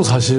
저도 사실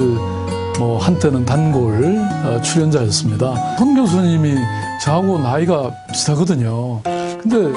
뭐 한때는 단골 어, 출연자였습니다. 손 교수님이 저하고 나이가 비슷하거든요. 근데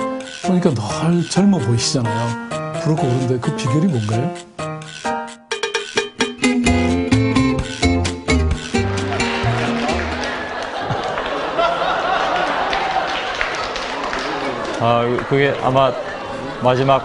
보니까 늘 젊어 보이시잖아요. 부럽고 그런데 그 비결이 뭔가요? 아, 그게 아마 마지막,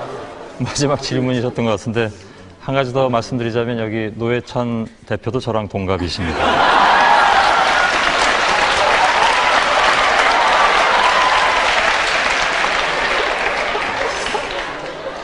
마지막 질문이셨던 것 같은데, 한 가지 더 말씀드리자면 여기 노회찬 대표도 저랑 동갑이십니다.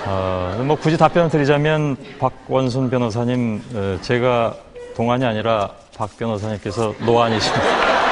어, 뭐 굳이 답변을 드리자면 박원순 변호사님, 어, 제가 동안이 아니라 박 변호사님께서 노안이십니다.